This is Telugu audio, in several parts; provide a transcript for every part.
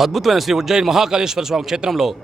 అద్భుతమైన శ్రీ ఉజ్జయిన్ మహాకాళేశ్వర స్వామి క్షేత్రంలో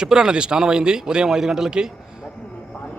శుక్ర నది స్నానం అయింది ఉదయం ఐదు గంటలకి.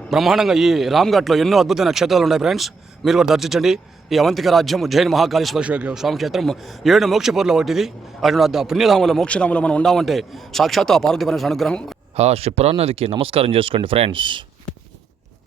బ్రహ్మాండంగా ఈ రామ్ఘాట్లో ఎన్నో అద్భుతమైన క్షేత్రాలు ఉన్నాయి ఫ్రెండ్స్. మీరు కూడా దర్శించండి. ఈ అవంతిక రాజ్యం ఉజ్జయిన్ మహాకాళేశ్వర స్వ- స్వామి క్షేత్రం. ఏడు మోక్షపూర్లో ఒకటిది. అటువంటి పుణ్యధామంలో మోక్షధామంలో మనం ఉండామంటే సాక్షాత్ ఆ పార్వతీ పరమేశ్వర అనుగ్రహం. ఆ శుక్ర నదికి నమస్కారం చేసుకోండి ఫ్రెండ్స్.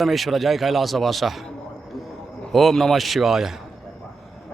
పరమేశ్వర జయ కైలాసవాస. ఓం నమ శివాయ.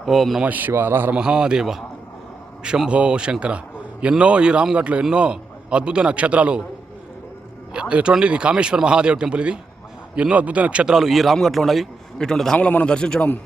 ఓం నమ శివాయ. హర మహాదేవ. శంభో శంకర. ఎన్నో ఈ రామ్ఘాట్లో ఎన్నో అద్భుత నక్షత్రాలు. చూడండి ఇది కామేశ్వర మహాదేవ్ టెంపుల్ ఇది? ఎన్నో అద్భుత నక్షత్రాలు ఈ రామ్ఘట్లో ఉన్నాయి. ఇటువంటి ధామలో మనం దర్శించడం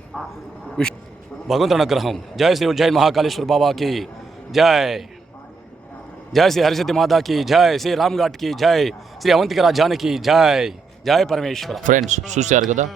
విష్ భగవంతుని అనుగ్రహం. జయ శ్రీ ఉజ్జయిన్ మహాకాళేశ్వర బాబాకి జై. జయ శ్రీ హరిసతి మాతాకి జై. శ్రీ రామ్ఘాట్కి జై. శ్రీ అవంతిక రాజ్యానికి జై. జై పరమేశ్వర. ఫ్రెండ్స్ చూశారు కదా?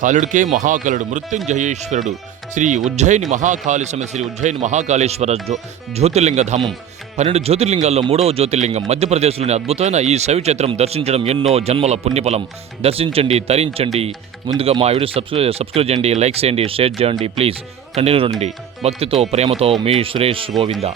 కాలుడికే మహాకాలుడు మృత్యుంజయేశ్వరుడు. శ్రీ ఉజ్జయిని మహాకాళి సమ శ్రీ ఉజ్జయిని మహాకాళేశ్వర జ్యో జ్యోతిర్లింగ ధామం. పన్నెండు జ్యోతిర్లింగాల్లో మూడవ జ్యోతిర్లింగం మధ్యప్రదేశ్లోని అద్భుతమైన ఈ శైవక్షేత్రం దర్శించడం ఎన్నో జన్మల పుణ్యఫలం. దర్శించండి తరించండి. ముందుగా మా వీడియో సబ్స్క్రైబ్ సబ్స్క్రైబ్ చేయండి లైక్ చేయండి షేర్ చేయండి ప్లీజ్. కంటిన్యూ రండి భక్తితో ప్రేమతో మీ సురేష్ గోవింద.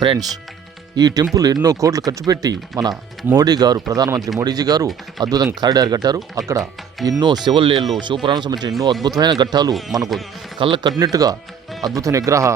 ఫ్రెండ్స్ ఈ టెంపుల్ ఎన్నో కోట్లు ఖర్చు పెట్టి మన మోడీ గారు ప్రధానమంత్రి మోడీజీ గారు అద్భుతంగా కారిడార్ కట్టారు. అక్కడ ఎన్నో శివల్లేళ్ళు శివపురాణం సంబంధించిన ఎన్నో అద్భుతమైన ఘట్టాలు మనకు కళ్ళకు కట్టినట్టుగా అద్భుతమైన విగ్రహ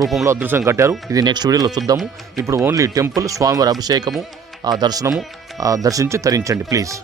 రూపంలో అదృశ్యం కట్టారు. ఇది నెక్స్ట్ వీడియోలో చూద్దాము. ఇప్పుడు ఓన్లీ టెంపుల్ స్వామివారి అభిషేకము ఆ దర్శనము ఆ దర్శించి తరించండి ప్లీజ్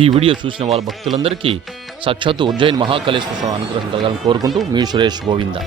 ఈ వీడియో చూసిన వాళ్ళ భక్తులందరికీ సాక్షాత్తు ఉజ్జయిన్ మహాకాళేశ్వర స్వామి అనుగ్రహం కలగాలని కోరుకుంటూ మీ సురేష్ గోవింద.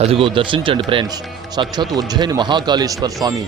అదిగో దర్శించండి ఫ్రెండ్స్. సాక్షాత్ ఉజ్జయిని మహాకాళేశ్వర స్వామి.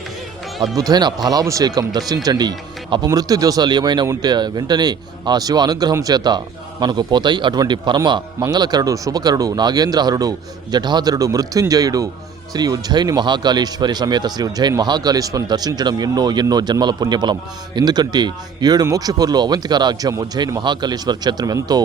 అద్భుతమైన ఫలాభిషేకం దర్శించండి. అపమృత్యు దోషాలు ఏమైనా ఉంటే వెంటనే ఆ శివ అనుగ్రహం చేత మనకు పోతాయి. అటువంటి పరమ మంగళకరుడు శుభకరుడు నాగేంద్రహరుడు జఠాధరుడు మృత్యుంజయుడు శ్రీ ఉజ్జయిని మహాకాళేశ్వరి సమేత శ్రీ ఉజ్జయిని మహాకాళేశ్వరిని దర్శించడం ఎన్నో ఎన్నో జన్మల పుణ్యఫలం. ఎందుకంటే ఏడు మోక్షపూర్లో అవంతిక రాజ్యం ఉజ్జయిని మహాకాళేశ్వర క్షేత్రం ఎంతో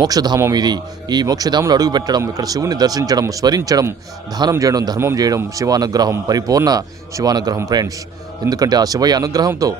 మోక్షధామం ఇది. ఈ మోక్షధామంలో అడుగుపెట్టడం ఇక్కడ శివుని దర్శించడం స్మరించడం దానం చేయడం ధర్మం చేయడం శివానుగ్రహం పరిపూర్ణ శివానుగ్రహం ఫ్రెండ్స్. ఎందుకంటే ఆ శివయ్య అనుగ్రహంతో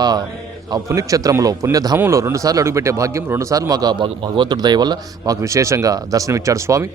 ఆ ఆ పుణ్యక్షేత్రంలో పుణ్యధామంలో రెండుసార్లు అడుగుపెట్టే భాగ్యం రెండుసార్లు మాకు భగవంతుడి దయ వల్ల మాకు విశేషంగా దర్శనమిచ్చాడు స్వామి.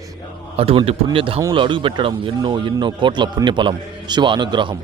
అటువంటి పుణ్యధామంలో అడుగుపెట్టడం ఎన్నో ఎన్నో కోట్ల పుణ్యఫలం. శివ అనుగ్రహం.